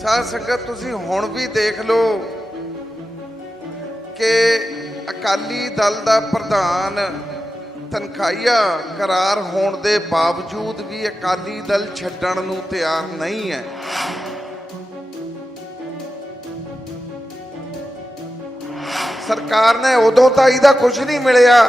ਸਾਧ ਸੰਗਤ, ਤੁਸੀਂ ਹੁਣ ਵੀ ਦੇਖ ਲਓ ਕਿ ਅਕਾਲੀ ਦਲ ਦਾ ਪ੍ਰਧਾਨ ਤਨਖਾਹੀਆ ਕਰਾਰ ਹੋਣ ਦੇ ਬਾਵਜੂਦ ਵੀ ਅਕਾਲੀ ਦਲ ਛੱਡਣ ਨੂੰ ਤਿਆਰ ਨਹੀਂ ਹੈ। ਸਰਕਾਰ ਨੇ ਉਦੋਂ ਤਾਂ ਇਹਦਾ ਕੁਝ ਨਹੀਂ ਮਿਲਿਆ।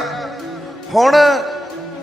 ਹੁਣ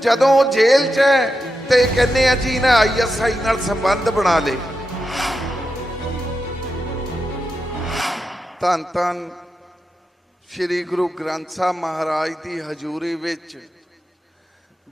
ਜਦੋਂ ਉਹ ਜੇਲ੍ਹ 'ਚ ਹੈ ਤੇ ਕਹਿੰਦੇ ਆ ਜੀ ਇਹਨਾਂ ਆਈਐਸਆਈ ਨਾਲ ਸੰਬੰਧ ਬਣਾ ਲੇ ਧੰਨ ਧੰਨ ਸ੍ਰੀ ਗੁਰੂ ਗ੍ਰੰਥ ਸਾਹਿਬ ਮਹਾਰਾਜ ਦੀ ਹਜ਼ੂਰੀ ਵਿੱਚ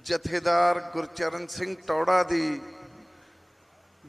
ਜਥੇਦਾਰ ਗੁਰਚਰਨ ਸਿੰਘ ਟੌੜਾ ਦੀ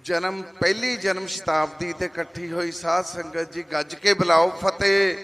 ਜਨਮ, ਪਹਿਲੀ ਜਨਮ ਸ਼ਤਾਬਦੀ ਤੇ ਇਕੱਠੀ ਹੋਈ ਸਾਧ ਸੰਗਤ ਜੀ, ਗੱਜ ਕੇ ਬੁਲਾਓ ਫਤਿਹ।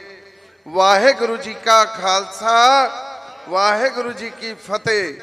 ਵਾਹਿਗੁਰੂ ਜੀ ਕਾ ਖਾਲਸਾ, ਵਾਹਿਗੁਰੂ ਜੀ ਕੀ ਫਤਿਹ।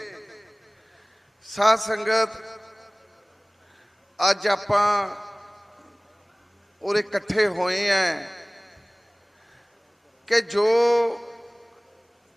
ਸਾਧ ਸੰਗਤ, ਅੱਜ ਆਪਾਂ ਉਰੇ ਇਕੱਠੇ ਹੋਏ ਆਂ ਕਿ ਜੋ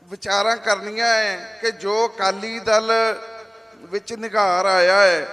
ਵਿਚਾਰਾਂ ਕਰਨੀਆਂ ਹੈ ਕਿ ਜੋ ਅਕਾਲੀ ਦਲ ਵਿੱਚ ਨਿਗਾਰ ਆਇਆ ਹੈ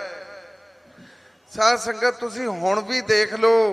ਸਾਧ ਸੰਗਤ, ਤੁਸੀਂ ਹੁਣ ਵੀ ਦੇਖ ਲਓ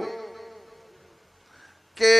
ਕਿ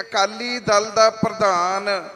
ਅਕਾਲੀ ਦਲ ਦਾ ਪ੍ਰਧਾਨ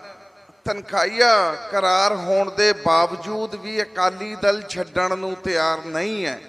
ਤਨਖਾਹੀਆ ਕਰਾਰ ਹੋਣ ਦੇ ਬਾਵਜੂਦ ਵੀ ਅਕਾਲੀ ਦਲ ਛੱਡਣ ਨੂੰ ਤਿਆਰ ਨਹੀਂ ਹੈ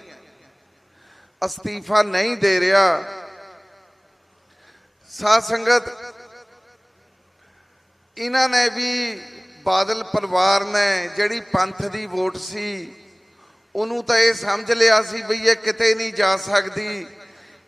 ਅਸਤੀਫਾ ਨਹੀਂ ਦੇ ਰਿਹਾ। ਸਾਧ ਸੰਗਤ ਇਹਨਾਂ ਨੇ ਵੀ ਬਾਦਲ ਪਰਿਵਾਰ ਨੇ ਜਿਹੜੀ ਪੰਥ ਦੀ ਵੋਟ ਸੀ, ਉਹਨੂੰ ਤਾਂ ਇਹ ਸਮਝ ਲਿਆ ਸੀ ਵੀ ਇਹ ਕਿਤੇ ਨਹੀਂ ਜਾ ਸਕਦੀ।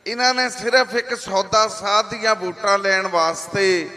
ਇਹਨਾਂ ਨੇ ਸਿਰਫ ਇੱਕ ਸੌਦਾ ਸਾਧ ਦੀਆਂ ਵੋਟਾਂ ਲੈਣ ਵਾਸਤੇ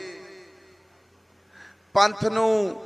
ਪੰਥ ਨੂੰ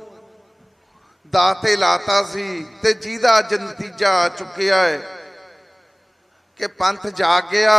ਦਾਤੇ ਲਾਤਾ ਸੀ ਤੇ ਜਿਹਦਾ ਅੱਜ ਨਤੀਜਾ ਆ ਚੁੱਕਿਆ ਹੈ ਕਿ ਪੰਥ ਜਾਗ ਗਿਆ।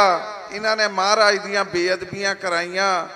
ਇਹਨਾਂ ਨੇ ਮਹਾਰਾਜ ਦੀਆਂ ਬੇਅਦਬੀਆਂ ਕਰਾਈਆਂ,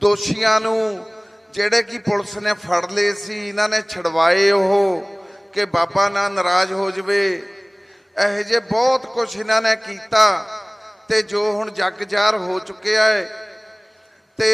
ਦੋਸ਼ੀਆਂ ਨੂੰ ਜਿਹੜੇ ਕਿ ਪੁਲਿਸ ਨੇ ਫੜ ਲਏ ਸੀ, ਇਹਨਾਂ ਨੇ ਛਡਵਾਏ ਉਹ ਕਿ ਬਾਬਾ ਨਾ ਨਾਰਾਜ਼ ਹੋ ਜਵੇ। ਇਹੋ ਜਿਹੇ ਬਹੁਤ ਕੁਝ ਇਹਨਾਂ ਨੇ ਕੀਤਾ ਤੇ ਜੋ ਹੁਣ ਜੱਗ ਜਾਰ ਹੋ ਚੁੱਕਿਆ ਹੈ। ਤੇ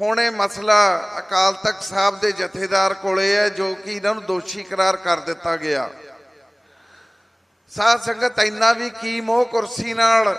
ਹੁਣ ਇਹ ਮਸਲਾ ਅਕਾਲ ਤਖਤ ਸਾਹਿਬ ਦੇ ਜਥੇਦਾਰ ਕੋਲੇ ਹੈ, ਜੋ ਕਿ ਇਹਨਾਂ ਨੂੰ ਦੋਸ਼ੀ ਕਰਾਰ ਕਰ ਦਿੱਤਾ ਗਿਆ। ਸਾਧ ਸੰਗਤ, ਇੰਨਾ ਵੀ ਕੀ ਮੋਹ ਕੁਰਸੀ ਨਾਲ।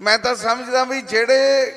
ਮੈਂ ਤਾਂ ਸਮਝਦਾ ਵੀ ਜਿਹੜੇ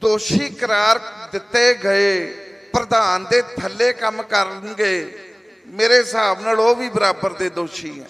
ਦੋਸ਼ੀ ਕਰਾਰ ਦਿੱਤੇ ਗਏ। ਪ੍ਰਧਾਨ ਦੇ ਥੱਲੇ ਕੰਮ ਕਰਨਗੇ। ਮੇਰੇ ਹਿਸਾਬ ਨਾਲ ਉਹ ਵੀ ਬਰਾਬਰ ਦੇ ਦੋਸ਼ੀ ਹੈ।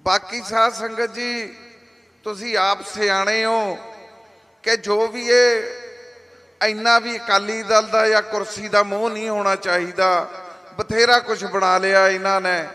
ਬਾਕੀ ਸਾਧ ਸੰਗਤ ਜੀ, ਤੁਸੀਂ ਆਪ ਸਿਆਣੇ ਹੋ ਕਿ ਜੋ ਵੀ ਇਹ ਇੰਨਾ ਵੀ ਅਕਾਲੀ ਦਲ ਦਾ ਜਾਂ ਕੁਰਸੀ ਦਾ ਮੋਹ ਨਹੀਂ ਹੋਣਾ ਚਾਹੀਦਾ। ਬਥੇਰਾ ਕੁਝ ਬਣਾ ਲਿਆ ਇਹਨਾਂ ਨੇ।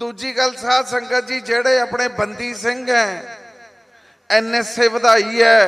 ਦੂਜੀ ਗੱਲ ਸਾਧ ਸੰਗਤ ਜੀ, ਜਿਹੜੇ ਆਪਣੇ ਬੰਦੀ ਸਿੰਘ ਹੈ ਐਨਐਸਏ ਵਧਾਈ ਹੈ,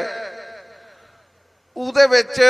ਉਹਦੇ ਵਿੱਚ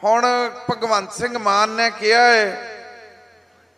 ਹੁਣ ਭਗਵੰਤ ਸਿੰਘ ਮਾਨ ਨੇ ਕਿਹਾ ਹੈ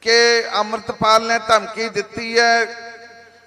ਕਿ ਅਮਰਤਪਾਲ ਨੇ ਧਮਕੀ ਦਿੱਤੀ ਹੈ।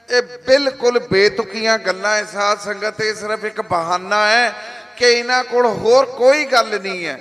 ਇਹ ਬਿਲਕੁਲ ਬੇਤੁਕੀਆਂ ਗੱਲਾਂ ਹੈ ਸਾਧ ਸੰਗਤ, ਇਹ ਸਿਰਫ ਇੱਕ ਬਹਾਨਾ ਹੈ ਕਿ ਇਹਨਾਂ ਕੋਲ ਹੋਰ ਕੋਈ ਗੱਲ ਨਹੀਂ ਹੈ।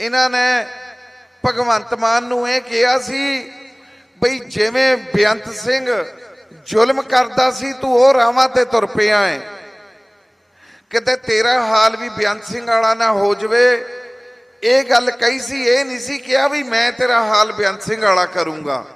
ਇਹਨਾਂ ਨੇ ਭਗਵੰਤ ਮਾਨ ਨੂੰ ਇਹ ਕਿਹਾ ਸੀ ਬਈ ਜਿਵੇਂ ਬੇਅੰਤ ਸਿੰਘ ਜ਼ੁਲਮ ਕਰਦਾ ਸੀ, ਤੂੰ ਉਹ ਰਾਵਾਂ ਤੇ ਤੁਰ ਪਿਆ ਹੈ ਕਿਤੇ ਤੇਰਾ ਹਾਲ ਵੀ ਬੇਅੰਤ ਸਿੰਘ ਵਾਲਾ ਨਾ ਹੋ ਜਾਵੇ। ਇਹ ਗੱਲ ਕਹੀ ਸੀ, ਇਹ ਨਹੀਂ ਸੀ ਕਿਹਾ ਵੀ ਮੈਂ ਤੇਰਾ ਹਾਲ ਬੇਅੰਤ ਸਿੰਘ ਵਾਲਾ ਕਰੂੰਗਾ।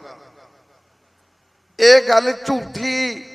ਇਹ ਗੱਲ ਝੂਠੀ,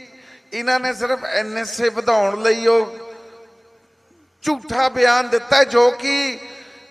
ਇਹਨਾਂ ਨੇ ਸਿਰਫ ਐਨਐਸਏ ਵਧਾਉਣ ਲਈ ਉਹ ਝੂਠਾ ਬਿਆਨ ਦਿੱਤਾ, ਜੋ ਕਿ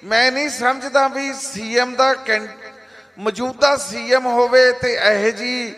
ਮੈਂ ਨਹੀਂ ਸਮਝਦਾ ਵੀ ਸੀਐਮ ਦਾ ਕੈਂ- ਮੌਜੂਦਾ ਸੀਐਮ ਹੋਵੇ ਤੇ ਇਹ ਜੀ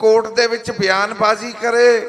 ਕੋਰਟ ਦੇ ਵਿੱਚ ਬਿਆਨਬਾਜ਼ੀ ਕਰੇ,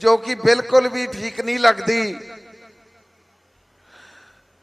ਜੋ ਕਿ ਬਿਲਕੁਲ ਵੀ ਠੀਕ ਨਹੀਂ ਲੱਗਦੀ।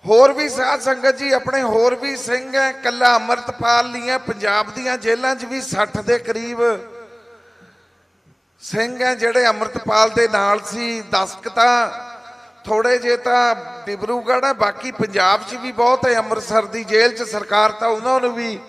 ਹੋਰ ਵੀ ਸਾਧ ਸੰਗਤ ਜੀ, ਆਪਣੇ ਹੋਰ ਵੀ ਸਿੰਘ ਹੈ ਕੱਲਾ ਅਮਰਤਪਾਲ ਲੀਆਂ ਪੰਜਾਬ ਦੀਆਂ ਜੇਲ੍ਹਾਂ 'ਚ ਵੀ 60 ਦੇ ਕਰੀਬ ਸਿੰਘ ਹੈ, ਜਿਹੜੇ ਅਮਰਤਪਾਲ ਦੇ ਨਾਲ ਸੀ ਦਸਕਤਾਂ ਥੋੜੇ ਜੇ ਤਾਂ ਡਿਬਰੂਗੜ੍ਹ ਹੈ, ਬਾਕੀ ਪੰਜਾਬ 'ਚ ਵੀ ਬਹੁਤ ਹੈ, ਅੰਮ੍ਰਿਤਸਰ ਦੀ ਜੇਲ੍ਹ 'ਚ ਸਰਕਾਰ ਤਾਂ ਉਹਨਾਂ ਨੂੰ ਵੀ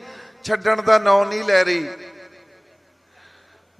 ਛੱਡਣ ਦਾ ਨਾਂ ਨਹੀਂ ਲੈ ਰਹੀ।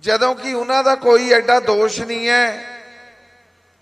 ਜਦੋਂ ਕਿ ਉਹਨਾਂ ਦਾ ਕੋਈ ਐਡਾ ਦੋਸ਼ ਨਹੀਂ ਹੈ।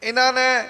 ਇਹਨਾਂ ਨੇ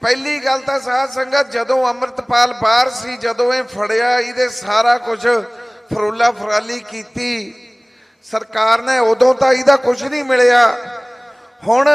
ਪਹਿਲੀ ਗੱਲ ਤਾਂ ਸਾਧ ਸੰਗਤ, ਜਦੋਂ ਅਮਰਤਪਾਲ ਬਾਹਰ ਸੀ, ਜਦੋਂ ਇਹ ਫੜਿਆ, ਇਹਦੇ ਸਾਰਾ ਕੁਝ ਫਰੋਲਾ ਫਰਾਲੀ ਕੀਤੀ। ਸਰਕਾਰ ਨੇ ਉਦੋਂ ਤਾਂ ਇਹਦਾ ਕੁਝ ਨਹੀਂ ਮਿਲਿਆ। ਹੁਣ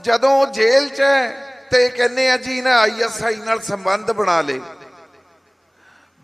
ਜਦੋਂ ਉਹ ਜੇਲ੍ਹ 'ਚ ਹੈ ਤੇ ਕਹਿੰਦੇ ਆ ਜੀ ਇਹਨਾਂ ਆਈਐਸਆਈ ਨਾਲ ਸੰਬੰਧ ਬਣਾ ਲੇ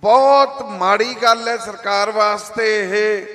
ਬਹੁਤ ਮਾੜੀ ਗੱਲ ਹੈ ਸਰਕਾਰ ਵਾਸਤੇ ਇਹ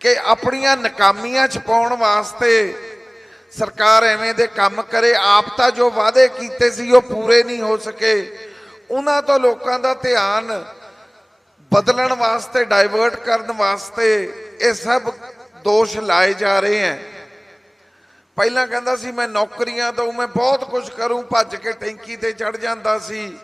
ਕਿ ਆਪਣੀਆਂ ਨਕਾਮੀਆਂ ਛਪਾਉਣ ਵਾਸਤੇ ਸਰਕਾਰ ਐਵੇਂ ਦੇ ਕੰਮ ਕਰੇ। ਆਪ ਤਾਂ ਜੋ ਵਾਅਦੇ ਕੀਤੇ ਸੀ ਉਹ ਪੂਰੇ ਨਹੀਂ ਹੋ ਸਕੇ। ਉਹਨਾਂ ਤੋਂ ਲੋਕਾਂ ਦਾ ਧਿਆਨ ਬਦਲਣ ਵਾਸਤੇ, ਡਾਇਵਰਟ ਕਰਨ ਵਾਸਤੇ ਇਹ ਸਭ ਦੋਸ਼ ਲਾਏ ਜਾ ਰਹੇ ਹੈ। ਪਹਿਲਾਂ ਕਹਿੰਦਾ ਸੀ, ਮੈਂ ਨੌਕਰੀਆਂ ਦਊ ਮੈਂ ਬਹੁਤ ਕੁਝ ਕਰੂੰ, ਭੱਜ ਕੇ ਟੈਂਕੀ ਤੇ ਚੜ ਜਾਂਦਾ ਸੀ।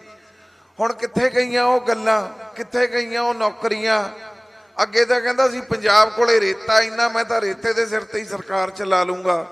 ਹੁਣ ਕਿੱਥੇ ਗਈਆਂ ਉਹ ਗੱਲਾਂ, ਕਿੱਥੇ ਗਈਆਂ ਉਹ ਨੌਕਰੀਆਂ? ਅੱਗੇ ਤਾਂ ਕਹਿੰਦਾ ਸੀ, ਪੰਜਾਬ ਕੋਲੇ ਰੇਤਾ ਇੰਨਾ, ਮੈਂ ਤਾਂ ਰੇਤੇ ਦੇ ਸਿਰ ਤੇ ਹੀ ਸਰਕਾਰ ਚਲਾ ਲੂੰਗਾ।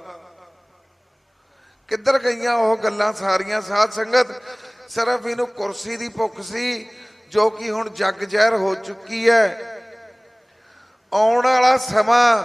ਕਿੱਧਰ ਗਈਆਂ ਉਹ ਗੱਲਾਂ ਸਾਰੀਆਂ? ਸਾਧ ਸੰਗਤ, ਸਿਰਫ ਇਹਨੂੰ ਕੁਰਸੀ ਦੀ ਭੁੱਖ ਸੀ, ਜੋ ਕਿ ਹੁਣ ਜੱਗ ਜ਼ਹਿਰ ਹੋ ਚੁੱਕੀ ਹੈ। ਆਉਣ ਵਾਲਾ ਸਮਾਂ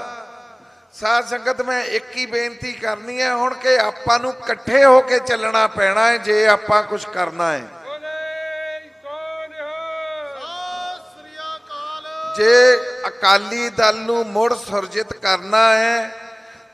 ਸਾਧ ਸੰਗਤ ਮੈਂ ਇੱਕ ਹੀ ਬੇਨਤੀ ਕਰਨੀ ਹੈ ਹੁਣ ਕਿ ਆਪਾਂ ਨੂੰ ਇਕੱਠੇ ਹੋ ਕੇ ਚੱਲਣਾ ਪੈਣਾ ਹੈ ਜੇ ਆਪਾਂ ਕੁਝ ਕਰਨਾ ਹੈ। ਬੋਲੇ ਕੌਣ ਹੋ? ਸ੍ਰੀ ਅਕਾਲ। ਜੇ ਅਕਾਲੀ ਦਲ ਨੂੰ ਮੁੜ ਸੁਰਜਿਤ ਕਰਨਾ ਹੈ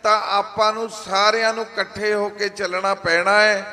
ਤਾਂ ਆਪਾਂ ਨੂੰ ਸਾਰਿਆਂ ਨੂੰ ਇਕੱਠੇ ਹੋ ਕੇ ਚੱਲਣਾ ਪੈਣਾ ਹੈ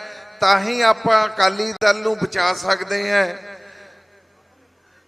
ਤਾਂ ਹੀ ਆਪਾਂ ਅਕਾਲੀ ਦਲ ਨੂੰ ਬਚਾ ਸਕਦੇ ਹਾਂ।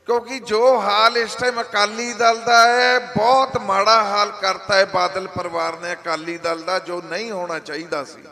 ਕਿਉਂਕਿ ਜੋ ਹਾਲ ਇਸ ਟਾਈਮ ਅਕਾਲੀ ਦਲ ਦਾ ਹੈ, ਬਹੁਤ ਮਾੜਾ ਹਾਲ ਕਰਤਾ ਹੈ ਬਾਦਲ ਪਰਿਵਾਰ ਨੇ ਅਕਾਲੀ ਦਲ ਦਾ, ਜੋ ਨਹੀਂ ਹੋਣਾ ਚਾਹੀਦਾ ਸੀ।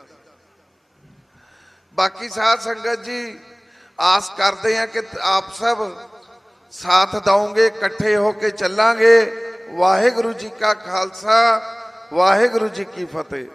ਬਾਕੀ ਸਾਧ ਸੰਗਤ ਜੀ, ਆਸ ਕਰਦੇ ਹਾਂ ਕਿ ਆਪ ਸਭ ਸਾਥ ਦਵੋਗੇ ਇਕੱਠੇ ਹੋ ਕੇ ਚੱਲਾਂਗੇ। ਵਾਹਿਗੁਰੂ ਜੀ ਕਾ ਖਾਲਸਾ, ਵਾਹਿਗੁਰੂ ਜੀ ਕੀ ਫਤਿਹ।